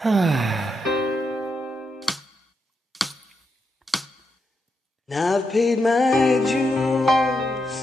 Now I've paid my dues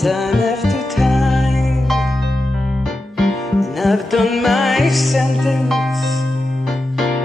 time after time, and I've done my sentence.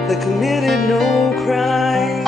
I committed no crime.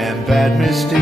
and bad mistakes.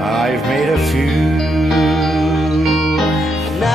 I've made a few.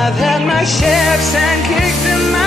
I've had my shafts and kicked in my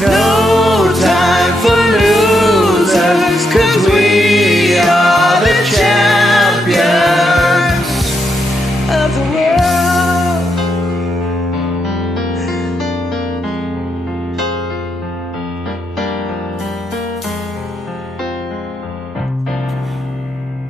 No time for losers, cause we are the champions of the world.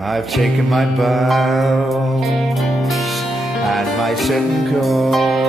I've taken my bows and my second calls.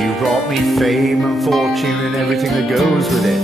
You brought me fame and fortune and everything that goes with it.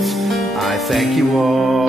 I thank you all.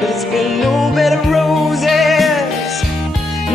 But it's been no bed of roses,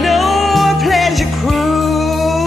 no pleasure cruise.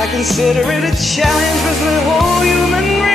I consider it a challenge for the whole human race.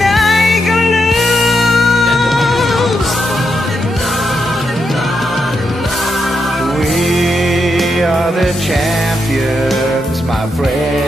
I lose. We are the champions, my friends.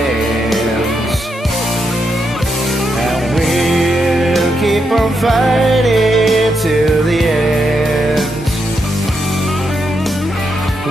On fighting till the end.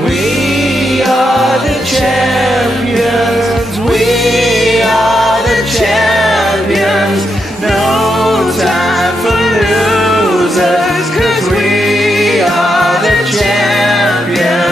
We are the champions. We are the champions. No time for losers, cause we are the champions.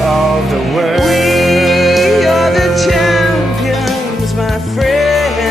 Of the world. We are the champions, my friends.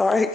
Sorry.